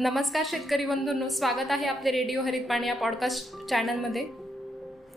नमस्कार शेतकरी बंधूंनो स्वागत आहे आपले रेडिओ हरित पाणी या पॉडकास्ट चॅनलमध्ये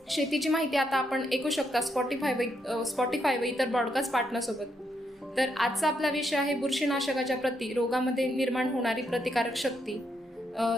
शेतीची माहिती आता आपण ऐकू शकता स्पॉटीफाय व स्पॉटीफाय व इतर ब्रॉडकास्ट पार्टनरसोबत तर आजचा आपला विषय आहे बुरशीनाशकाच्या प्रती रोगामध्ये निर्माण होणारी प्रतिकारक शक्ती.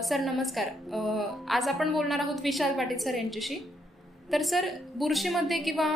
सर नमस्कार. आज आपण बोलणार आहोत विशाल पाटील सर यांच्याशी. तर सर बुरशीमध्ये किंवा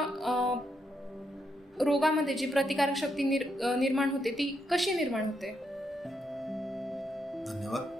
रोगामध्ये जी प्रतिकारक शक्ती निर् निर्माण होते ती कशी निर्माण होते? धन्यवाद.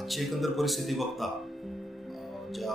आजची एकंदर परिस्थिती बघता ज्या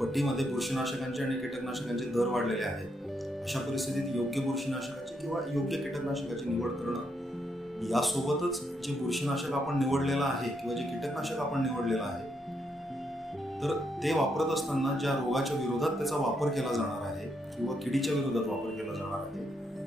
पट्टीमध्ये बुरशीनाशकांचे आणि कीटकनाशकांचे दर वाढलेले आहेत अशा परिस्थितीत योग्य बुरशीनाशकाची किंवा योग्य कीटकनाशकाची निवड करणं यासोबतच जे बुरशीनाशक आपण निवडलेलं आहे किंवा जे कीटकनाशक आपण निवडलेलं आहे तर ते वापरत असताना ज्या रोगाच्या विरोधात त्याचा वापर केला जाणार आहे किंवा किडीच्या विरोधात वापर केला जाणार आहे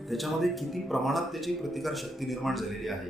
त्याच्यामध्ये किती प्रमाणात त्याची प्रतिकार शक्ती निर्माण झालेली आहे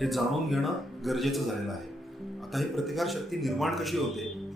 हे जाणून घेणं गरजेचं झालेलं आहे. आता ही प्रतिकार शक्ती निर्माण कशी होते?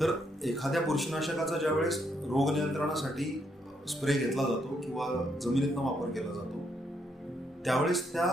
तर एखाद्या बुरशीनाशकाचा ज्यावेळेस रोग नियंत्रणासाठी स्प्रे घेतला जातो किंवा जमिनीतनं वापर केला जातो त्यावेळेस त्या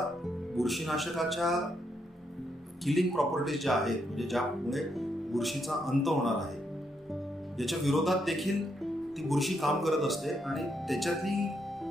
बुरशीनाशकाच्या किलिंग प्रॉपर्टीज ज्या आहेत म्हणजे ज्यामुळे बुरशीचा अंत होणार आहे याच्या विरोधात देखील ती बुरशी काम करत असते आणि त्याच्यातली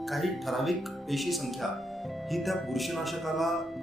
काही ठराविक पेशी संख्या ही त्या बुरशीनाशकाला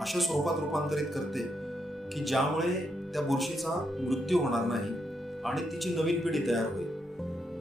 अशा स्वरूपात रूपांतरित करते की ज्यामुळे त्या बुरशीचा मृत्यू होणार नाही आणि तिची नवीन पिढी तयार होईल.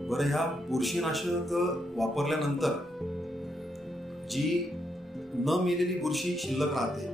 बरं ह्या बुरशीनाशक वापरल्यानंतर जी न मेलेली बुरशी शिल्लक राहते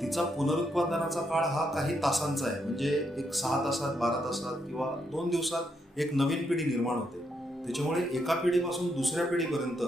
तिचा पुनरुत्पादनाचा काळ हा काही तासांचा आहे. म्हणजे एक सहा तासात बारा तासात किंवा दोन दिवसात एक नवीन पिढी निर्माण होते. त्याच्यामुळे एका पिढीपासून दुसऱ्या पिढीपर्यंत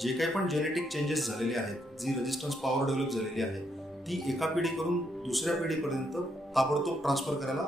जे काही पण जेनेटिक चेंजेस झालेले आहेत जी रेजिस्टन्स पॉवर डेव्हलप झालेली आहे ती एका पिढीकडून दुसऱ्या पिढीपर्यंत ताबडतोब ट्रान्सफर करायला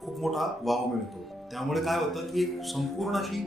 खूप मोठा वाव मिळतो. त्यामुळे काय होतं की एक संपूर्ण अशी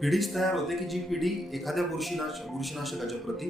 पिढीच तयार होते की जी पिढी एखाद्या बुरशीनाश बुरशीनाशकाच्या प्रती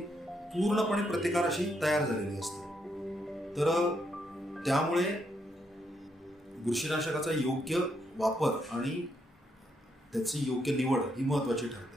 पूर्णपणे प्रतिकार अशी तयार झालेली असते. तर त्यामुळे बुरशीनाशकाचा योग्य वापर आणि त्याची योग्य निवड ही महत्वाची ठरते.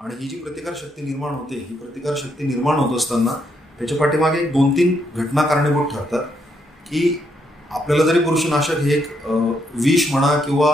आणि ही जी प्रतिकार शक्ती निर्माण होते ही प्रतिकार शक्ती निर्माण होत असताना त्याच्या पाठीमागे एक दोन तीन घटना कारणीभूत ठरतात की आपल्याला जरी पुरुषनाशक हे एक विष म्हणा किंवा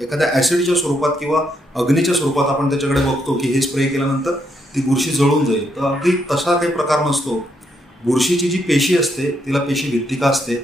एखाद्या ॲसिडच्या स्वरूपात किंवा अग्नीच्या स्वरूपात आपण त्याच्याकडे बघतो की हे स्प्रे केल्यानंतर ती बुरशी जळून जाईल. तर अगदी तसा काही प्रकार नसतो. बुरशीची जी पेशी असते तिला पेशी भित्तिका असते.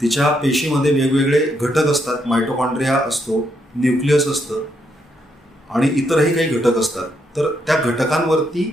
तिच्या पेशीमध्ये वेगवेगळे घटक असतात. मायटोकॉन्ड्रिया असतो न्यूक्लियस असतं आणि इतरही काही घटक असतात. तर त्या घटकांवरती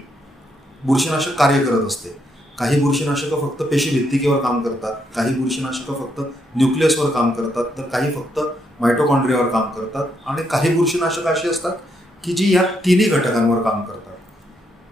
बुरशीनाशक कार्य करत असते. काही बुरशीनाशकं फक्त पेशी भित्तिकेवर काम करतात काही बुरशीनाशकं फक्त न्यूक्लियसवर काम करतात तर काही फक्त मायटोकॉन्ड्रियावर काम करतात आणि काही बुरशीनाशकं अशी असतात की जी या तिन्ही घटकांवर काम करतात.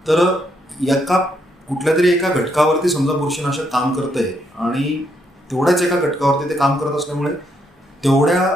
तर एका कुठल्या तरी एका घटकावरती समजा बुरशीनाशक काम करतंय आणि तेवढ्याच एका घटकावरती ते काम करत असल्यामुळे तेवढ्या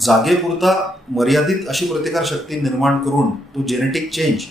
जागेपुरता मर्यादित अशी प्रतिकार शक्ती निर्माण करून तो जेनेटिक चेंज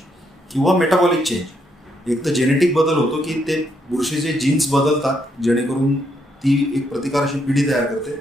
किंवा मेटाबॉलिक चेंज एक तर जेनेटिक बदल होतो की ते बुरशीचे जीन्स बदलतात जेणेकरून ती एक प्रतिकार अशी पिढी तयार करते.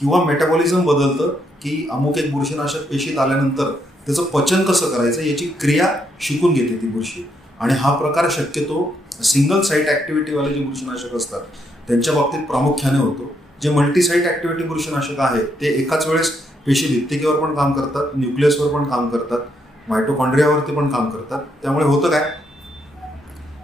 किंवा मेटाबॉलिझम बदलतं की अमुक एक बुरशीनाशक पेशीत आल्यानंतर त्याचं पचन कसं करायचं याची क्रिया शिकून घेते ती बुरशी. आणि हा प्रकार शक्यतो सिंगल साईट ऍक्टिव्हिटीवाले जे बुरशीनाशक असतात त्यांच्या बाबतीत प्रामुख्याने होतो. जे मल्टी साईट ऍक्टिव्हिटी बुरशीनाशक आहेत ते एकाच वेळेस पेशी लिप्तिकेवर पण काम करतात न्यूक्लियसवर पण काम करतात मायटोकॉन्ड्रियावरती पण काम करतात. त्यामुळे होतं काय?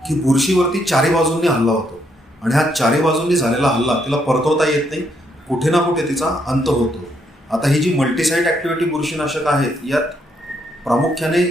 की बुरशीवरती चारी बाजूंनी हल्ला होतो. आणि हा चारी बाजूंनी झालेला हल्ला तिला परतवता येत नाही कुठे ना कुठे तिचा अंत होतो. आता ही जी मल्टीसाईट ऍक्टिव्हिटी बुरशीनाशक आहेत यात प्रामुख्याने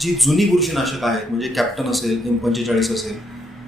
जी जुनी बुरशीनाशक आहेत म्हणजे कॅप्टन असेल एम पंचेचाळीस असेल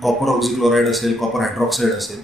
कॉपर ऑक्झिक्लोराईड असेल कॉपर हायड्रॉक्साईड असेल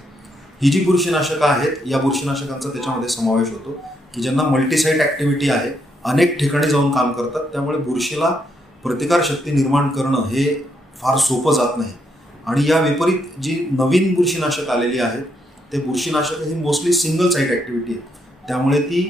ही जी बुरशीनाशकं आहेत या बुरशीनाशकांचा त्याच्यामध्ये समावेश होतो. की ज्यांना मल्टीसाईट ऍक्टिव्हिटी आहे अनेक ठिकाणी जाऊन काम करतात त्यामुळे बुरशीला प्रतिकार शक्ती निर्माण करणं हे फार सोपं जात नाही. आणि या विपरीत जी नवीन बुरशीनाशक आलेली आहेत ते बुरशीनाशक ही मोस्टली सिंगल साईट ऍक्टिव्हिटी आहे त्यामुळे ती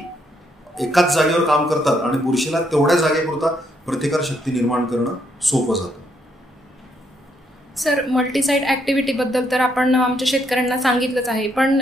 एकाच जागेवर काम करतात आणि बुरशीला तेवढ्या जागेपुरता प्रतिकार शक्ती निर्माण करणं सोपं जातं. सर मल्टीसाईट ॲक्टिव्हिटीबद्दल तर आपण आमच्या शेतकऱ्यांना सांगितलंच आहे पण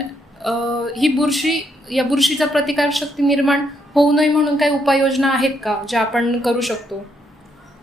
ही बुरशी या बुरशीचा प्रतिकार शक्ती निर्माण होऊ नये म्हणून काही उपाययोजना आहेत का ज्या आपण करू शकतो?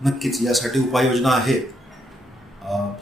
नक्कीच यासाठी उपाययोजना आहेत.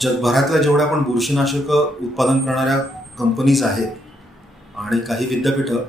जगभरातल्या जेवढ्या पण बुरशीनाशक उत्पादन करणाऱ्या कंपनीज आहेत आणि काही विद्यापीठं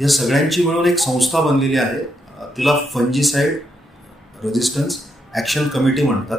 या सगळ्यांची मिळून एक संस्था बनलेली आहे. तिला फंजीसाईड रेजिस्टन्स ॲक्शन कमिटी म्हणतात.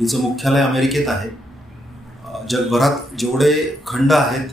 हिचं मुख्यालय अमेरिकेत आहे. जगभरात जेवढे खंड आहेत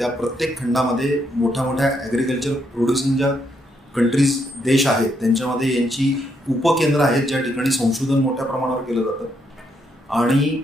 त्या प्रत्येक खंडामध्ये मोठ्या मोठ्या ॲग्रिकल्चर प्रोड्युसिंग ज्या कंट्रीज देश आहेत त्यांच्यामध्ये यांची उपकेंद्र आहेत ज्या ठिकाणी संशोधन मोठ्या प्रमाणावर केलं जातं. आणि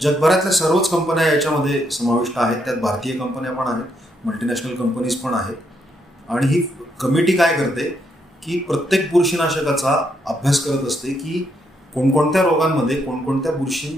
जगभरातल्या सर्वच कंपन्या याच्यामध्ये समाविष्ट आहेत त्यात भारतीय कंपन्या पण आहेत मल्टीनॅशनल कंपनीज पण आहेत. आणि ही कमिटी काय करते की प्रत्येक बुरशीनाशकाचा अभ्यास करत असते की कोणकोणत्या रोगांमध्ये कोणकोणत्या बुरशी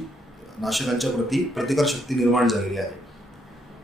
नाशकांच्या प्रती प्रतिकारशक्ती निर्माण झालेली आहे.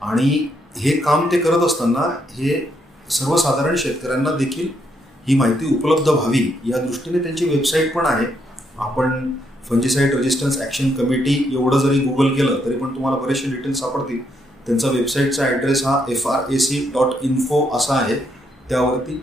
आणि हे काम ते करत असताना हे सर्वसाधारण शेतकऱ्यांना देखील ही माहिती उपलब्ध व्हावी या दृष्टीने त्यांची वेबसाईट पण आहे. आपण फंजिसाईड रेजिस्टन्स ॲक्शन कमिटी एवढं जरी गुगल केलं तरी पण तुम्हाला बरेचसे डिटेल्स सापडतील. त्यांचा वेबसाईटचा ॲड्रेस हा F R A C dot info असा आहे. त्यावरती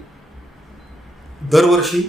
दरवर्षी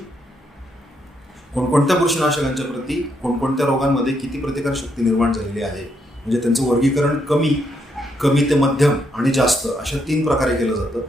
कोणकोणत्या बुरशीनाशकांच्या प्रती कोणकोणत्या रोगांमध्ये किती प्रतिकारशक्ती निर्माण झालेली आहे म्हणजे त्यांचं वर्गीकरण कमी कमी ते मध्यम आणि जास्त अशा तीन प्रकारे केलं जातं.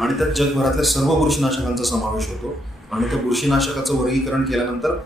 आणि त्यात जगभरातल्या सर्व बुरशीनाशकांचा समावेश होतो. आणि त्या बुरशीनाशकाचं वर्गीकरण केल्यानंतर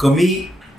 कमी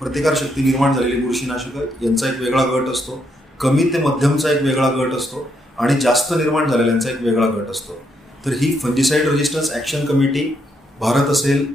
प्रतिकारशक्ती निर्माण झालेली बुरशीनाशकं यांचा एक वेगळा गट असतो. कमी ते मध्यमचा एक वेगळा गट असतो. आणि जास्त निर्माण झालेल्यांचा एक वेगळा गट असतो. तर ही fungicide resistance action committee Bharat असेल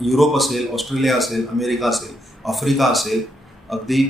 युरोप असेल ऑस्ट्रेलिया असेल अमेरिका असेल आफ्रिका असेल अगदी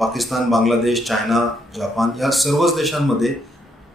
पाकिस्तान बांगलादेश चायना जपान या सर्वच देशांमध्ये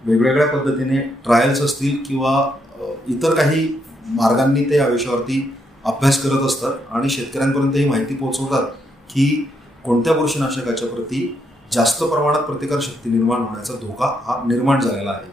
वेगवेगळ्या पद्धतीने ट्रायल्स असतील किंवा इतर काही मार्गांनी ते या विषयावरती अभ्यास करत असतात आणि शेतकऱ्यांपर्यंत ही माहिती पोहोचवतात की कोणत्या बुरशीनाशकाच्या प्रती जास्त प्रमाणात प्रतिकारशक्ती निर्माण होण्याचा धोका हा निर्माण झालेला आहे.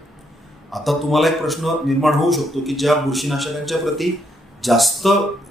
आता तुम्हाला एक प्रश्न निर्माण होऊ शकतो की ज्या बुरशीनाशकांच्या प्रती जास्त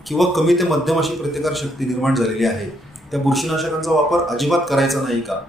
किंवा कमी ते मध्यम अशी प्रतिकारशक्ती निर्माण झालेली आहे त्या बुरशीनाशकांचा वापर अजिबात करायचा नाही का?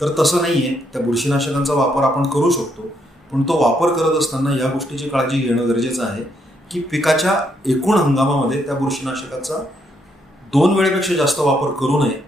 तर तसं नाही आहे त्या बुरशीनाशकांचा वापर आपण करू शकतो. पण तो वापर करत असताना या गोष्टीची काळजी घेणं गरजेचं आहे की पिकाच्या एकूण हंगामामध्ये त्या बुरशीनाशकाचा दोन वेळेपेक्षा जास्त वापर करू नये.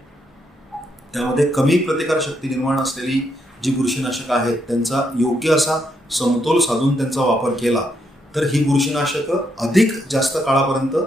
त्यामध्ये कमी प्रतिकारशक्ती निर्माण असलेली जी बुरशीनाशकं आहेत त्यांचा योग्य असा समतोल साधून त्यांचा वापर केला तर ही बुरशीनाशकं अधिक जास्त काळापर्यंत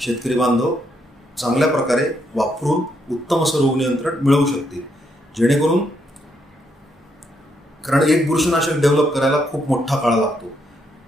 शेतकरी बांधव चांगल्या प्रकारे वापरून उत्तम असं रोग नियंत्रण मिळवू शकतील. जेणेकरून कारण एक बुरशीनाशक डेव्हलप करायला खूप मोठा काळ लागतो.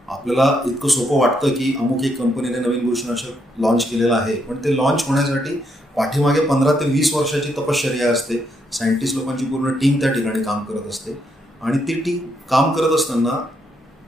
आपल्याला इतकं सोपं वाटतं की अमुक एक कंपनीने नवीन बुरशीनाशक लॉन्च केलेलं आहे. पण ते लॉन्च होण्यासाठी पाठीमागे पंधरा ते वीस वर्षाची तपश्चर्या असते. सायंटिस्ट लोकांची पूर्ण टीम त्या ठिकाणी काम करत असते. आणि ती टीम काम करत असताना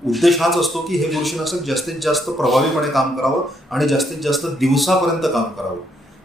उद्देश हाच असतो की हे बुरशीनाशक जास्तीत जास्त प्रभावीपणे काम करावं आणि जास्तीत जास्त दिवसापर्यंत काम करावं.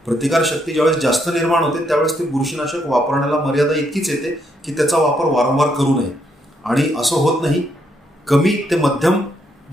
प्रतिकार शक्ती ज्यावेळेस जास्त निर्माण होते त्यावेळेस ते बुरशीनाशक वापरण्याला मर्यादा इतकीच येते की त्याचा वापर वारंवार करू नये. आणि असं होत नाही. कमी ते मध्यम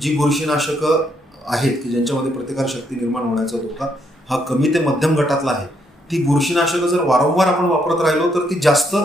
जी बुरशीनाशकं आहेत की ज्यांच्यामध्ये प्रतिकारशक्ती निर्माण होण्याचा धोका हा कमी ते मध्यम गटातला आहे. ती बुरशीनाशकं जर वारंवार आपण वापरत राहिलो तर ती जास्त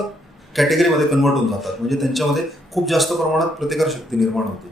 कॅटेगरीमध्ये कन्वर्ट होऊन जातात. म्हणजे त्यांच्यामध्ये खूप जास्त प्रमाणात प्रतिकारशक्ती निर्माण होते.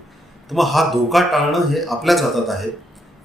तर मग हा धोका टाळणं हे आपल्याच हातात आहे.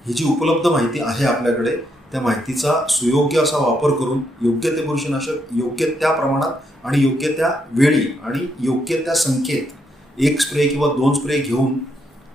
ही जी उपलब्ध माहिती आहे आपल्याकडे त्या माहितीचा सुयोग्य असा वापर करून योग्य ते बुरशीनाशक योग्य त्या प्रमाणात आणि योग्य त्या वेळी आणि योग्य त्या संख्येत एक स्प्रे किंवा दोन स्प्रे घेऊन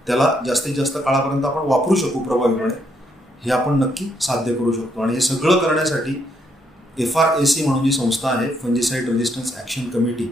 त्याला जास्तीत जास्त काळापर्यंत आपण वापरू शकू प्रभावीपणे हे आपण नक्की साध्य करू शकतो. आणि हे सगळं करण्यासाठी एफ आर ए सी म्हणून जी संस्था आहे फंजिसाईड रेजिस्टन्स ॲक्शन कमिटी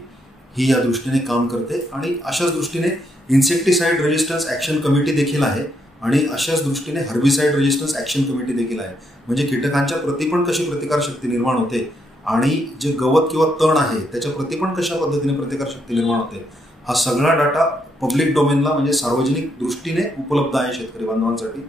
ही या दृष्टीने काम करते. आणि अशाच दृष्टीने इन्सेक्टिसाईड रेजिस्टन्स ॲक्शन कमिटी देखील आहे. आणि अशाच दृष्टीने हर्बिसाईड रेजिस्टन्स ॲक्शन कमिटी देखील आहे. म्हणजे कीटकांच्या प्रती पण कशी प्रतिकारशक्ती निर्माण होते आणि जे गवत किंवा तण आहे त्याच्या प्रती पण कशा पद्धतीने प्रतिकारशक्ती निर्माण होते हा सगळा डाटा पब्लिक डोमेनला म्हणजे सार्वजनिक दृष्टीने उपलब्ध आहे शेतकरी बांधवांसाठी.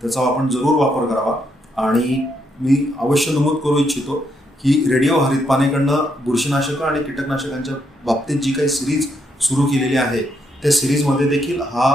त्याचा आपण जरूर वापर करावा. आणि मी अवश्य नमूद करू इच्छितो की रेडिओ हरित पानेकडनं बुरशीनाशकं आणि कीटकनाशकांच्या बाबतीत जी काही सिरीज सुरू केलेली आहे त्या सिरीजमध्ये देखील हा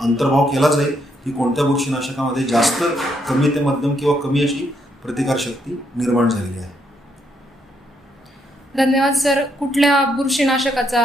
अंतर्भाव केला जाईल. की कोणत्या बुरशीनाशकामध्ये जास्त कमी ते मध्यम किंवा कमी अशी प्रतिकारशक्ती निर्माण झालेली आहे? धन्यवाद सर. कुठल्या बुरशीनाशकाचा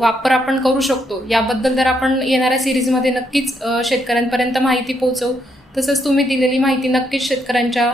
वापर आपण करू शकतो? याबद्दल तर आपण येणाऱ्या सिरीजमध्ये नक्कीच शेतकऱ्यांपर्यंत माहिती पोहोचवू. तसंच तुम्ही दिलेली माहिती नक्कीच शेतकऱ्यांच्या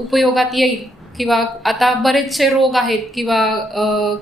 उपयोगात येईल. किंवा आता बरेचसे रोग आहेत किंवा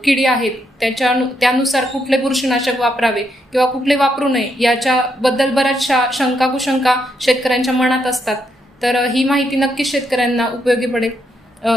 किडी आहेत त्याच्या त्यानुसार कुठले बुरशीनाशक वापरावे किंवा कुठले वापरू नये याच्याबद्दल बऱ्याचशा शंका कुशंका शेतकऱ्यांच्या मनात असतात. तर ही माहिती नक्कीच शेतकऱ्यांना उपयोगी पडेल.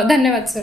धन्यवाद सर.